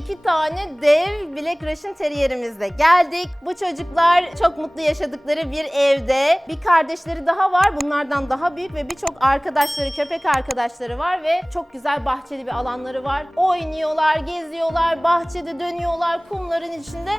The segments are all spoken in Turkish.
iki tane dev Black Russian Terrier'imizle geldik. Bu çocuklar çok mutlu yaşadıkları bir evde. Bir kardeşleri daha var. Bunlardan daha büyük ve birçok arkadaşları, köpek arkadaşları var ve çok güzel bahçeli bir alanları var. Oynuyorlar, geziyorlar, bahçede dönüyorlar, kumların içinde.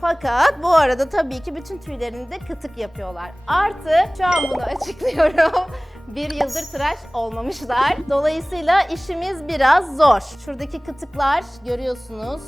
Fakat bu arada tabii ki bütün tüylerini de kıtık yapıyorlar. Artı şu an bunu açıklıyorum. Bir yıldır tıraş olmamışlar. Dolayısıyla işimiz biraz zor. Şuradaki kıtıklar görüyorsunuz.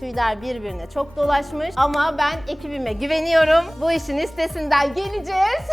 Tüyler birbirine çok dolaşmış ama ben ekibime güveniyorum. Bu işin üstesinden geleceğiz.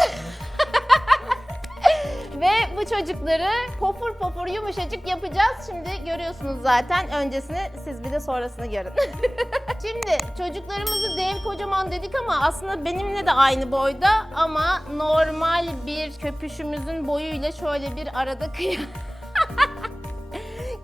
Ve bu çocukları popur popur yumuşacık yapacağız. Şimdi görüyorsunuz zaten. Öncesini siz bir de sonrasını görün. Şimdi çocuklarımızı dev kocaman dedik ama aslında benimle de aynı boyda ama normal bir köpüşümüzün boyuyla şöyle bir arada kıya.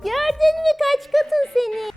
Gördün mü kaç katın seni?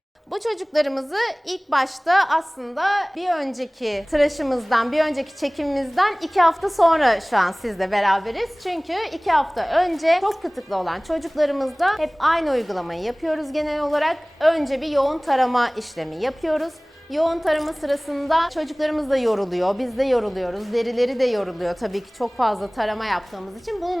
Çocuklarımızı ilk başta aslında bir önceki tıraşımızdan, bir önceki çekimimizden iki hafta sonra şu an sizle beraberiz. Çünkü iki hafta önce çok kıtıklı olan çocuklarımızda hep aynı uygulamayı yapıyoruz genel olarak. Önce bir yoğun tarama işlemi yapıyoruz. Yoğun tarama sırasında çocuklarımız da yoruluyor, biz de yoruluyoruz, derileri de yoruluyor tabii ki çok fazla tarama yaptığımız için. Bunun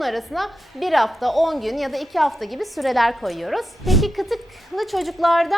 arasına bir hafta, 10 gün ya da 2 hafta gibi süreler koyuyoruz. Peki kıtıklı çocuklarda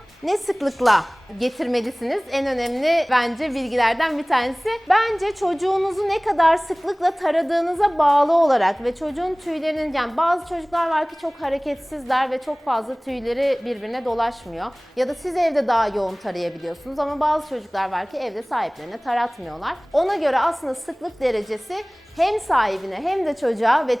ne sıklıkla getirmelisiniz? En önemli bence bilgilerden bir tanesi. Bence çocuğunuzu ne kadar sıklıkla taradığınıza bağlı olarak ve çocuğun tüylerinin yani bazı çocuklar var ki çok hareketsizler ve çok fazla tüyleri birbirine dolaşmıyor. Ya da siz evde daha yoğun tarayabiliyorsunuz ama bazı çocuklar var ki evde sahiplerine taratmıyorlar. Ona göre aslında sıklık derecesi hem sahibine hem de çocuğa ve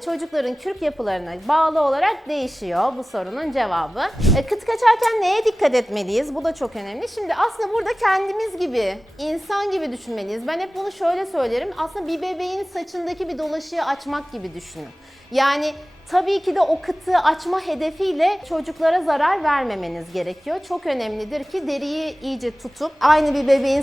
çocukların kürk yapılarına bağlı olarak değişiyor bu sorunun cevabı. E, kıtık açarken neye dikkat etmeliyiz? Bu da çok önemli. Şimdi aslında burada kendimiz gibi, insan gibi düşünmeliyiz. Ben hep bunu şöyle söylerim. Aslında bir bebeğin saçındaki bir dolaşıyı açmak gibi düşünün. Yani Tabii ki de o kıtığı açma hedefiyle çocuklara zarar vermemeniz gerekiyor. Çok önemlidir ki deriyi iyice tutup aynı bir bebeğin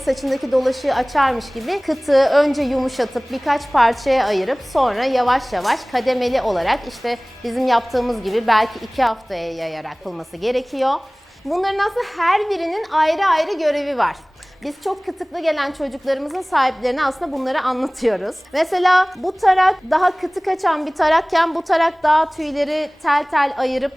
saçındaki dolaşığı açarmış gibi kıtığı önce yumuşatıp birkaç parçaya ayırıp sonra yavaş yavaş kademeli olarak işte bizim yaptığımız gibi belki iki haftaya yayarak yapılması gerekiyor. Bunların aslında her birinin ayrı ayrı görevi var. Biz çok kıtıklı gelen çocuklarımızın sahiplerine aslında bunları anlatıyoruz. Mesela bu tarak daha kıtık açan bir tarakken bu tarak daha tüyleri tel tel ayırıp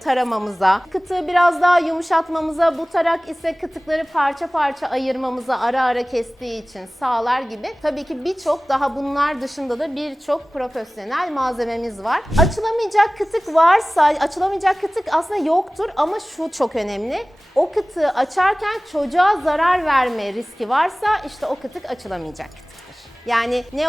taramamıza, kıtığı biraz daha yumuşatmamıza, bu tarak ise kıtıkları parça parça ayırmamıza ara ara kestiği için sağlar gibi. Tabii ki birçok daha bunlar dışında da birçok profesyonel malzememiz var. Açılamayacak kıtık varsa, açılamayacak kıtık aslında yoktur ama şu çok önemli. O kıtığı açarken çocuğa zarar verme riski varsa işte o kıtık açılamayacak kıtıktır. Yani ne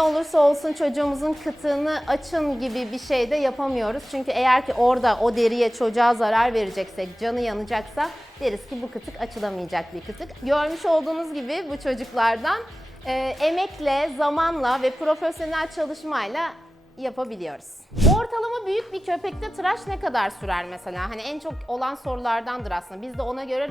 olursa olsun çocuğumuzun kıtığını açın gibi bir şey de yapamıyoruz. Çünkü eğer ki orada o deriye çocuğa zarar vereceksek, canı yanacaksa deriz ki bu kıtık açılamayacak bir kıtık. Görmüş olduğunuz gibi bu çocuklardan e, emekle, zamanla ve profesyonel çalışmayla yapabiliyoruz. Ortalama büyük bir köpekte tıraş ne kadar sürer mesela? Hani en çok olan sorulardandır aslında. Biz de ona göre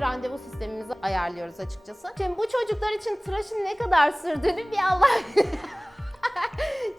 randevu sistemimizi ayarlıyoruz açıkçası. Şimdi bu çocuklar için tıraşın ne kadar sürdüğünü bir Allah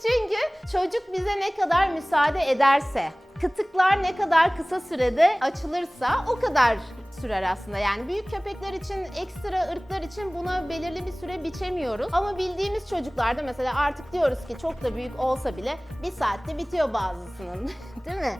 Çünkü çocuk bize ne kadar müsaade ederse, kıtıklar ne kadar kısa sürede açılırsa o kadar sürer aslında. Yani büyük köpekler için, ekstra ırklar için buna belirli bir süre biçemiyoruz. Ama bildiğimiz çocuklarda mesela artık diyoruz ki çok da büyük olsa bile bir saatte bitiyor bazısının. Değil mi?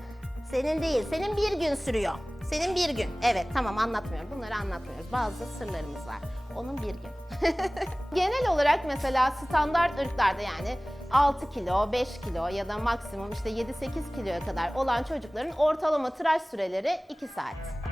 Senin değil, senin bir gün sürüyor. Senin bir gün. Evet tamam anlatmıyorum. Bunları anlatmıyoruz. Bazı sırlarımız var. Onun bir gün. Genel olarak mesela standart ırklarda yani 6 kilo, 5 kilo ya da maksimum işte 7-8 kiloya kadar olan çocukların ortalama tıraş süreleri 2 saat.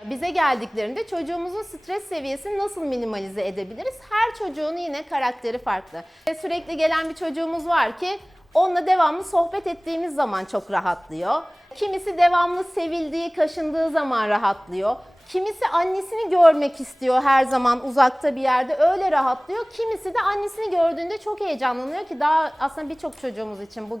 Geldiklerinde çocuğumuzun stres seviyesini nasıl minimalize edebiliriz? Her çocuğun yine karakteri farklı. Ve Sürekli gelen bir çocuğumuz var ki onunla devamlı sohbet ettiğimiz zaman çok rahatlıyor. Kimisi devamlı sevildiği, kaşındığı zaman rahatlıyor. Kimisi annesini görmek istiyor her zaman uzakta bir yerde öyle rahatlıyor. Kimisi de annesini gördüğünde çok heyecanlanıyor ki daha aslında birçok çocuğumuz için bu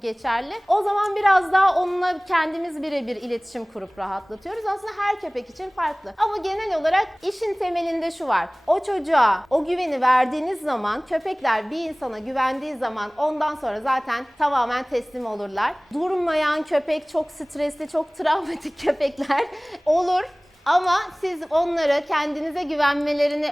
geçerli. O zaman biraz daha onunla kendimiz birebir iletişim kurup rahatlatıyoruz. Aslında her köpek için farklı. Ama genel olarak işin temelinde şu var. O çocuğa o güveni verdiğiniz zaman köpekler bir insana güvendiği zaman ondan sonra zaten tamamen teslim olurlar. Durmayan köpek, çok stresli, çok travmatik köpekler olur. Ama siz onlara kendinize güvenmelerini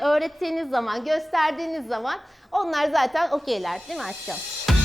öğrettiğiniz zaman, gösterdiğiniz zaman onlar zaten okeyler değil mi aşkım?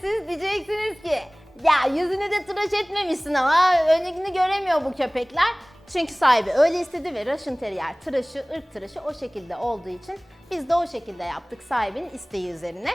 Siz diyeceksiniz ki ya yüzünü de tıraş etmemişsin ama öncekini göremiyor bu köpekler. Çünkü sahibi öyle istedi ve Russian Terrier tıraşı, ırk tıraşı o şekilde olduğu için biz de o şekilde yaptık sahibinin isteği üzerine.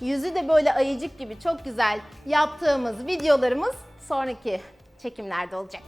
Yüzü de böyle ayıcık gibi çok güzel yaptığımız videolarımız sonraki çekimlerde olacak.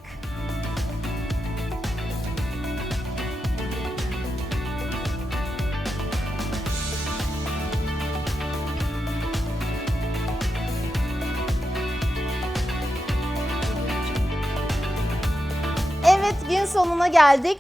Sonuna geldik.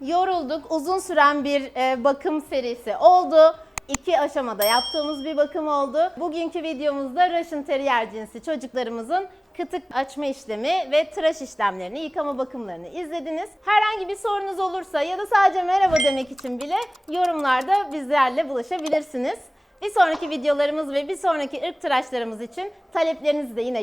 Yorulduk. Uzun süren bir e, bakım serisi oldu. İki aşamada yaptığımız bir bakım oldu. Bugünkü videomuzda Russian Terrier cinsi çocuklarımızın kıtık açma işlemi ve tıraş işlemlerini, yıkama bakımlarını izlediniz. Herhangi bir sorunuz olursa ya da sadece merhaba demek için bile yorumlarda bizlerle bulaşabilirsiniz. Bir sonraki videolarımız ve bir sonraki ırk tıraşlarımız için taleplerinizi de yine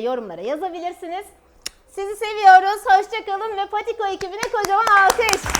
yorumlara yazabilirsiniz. Sizi seviyoruz. Hoşçakalın ve Patiko ekibine kocaman alkış.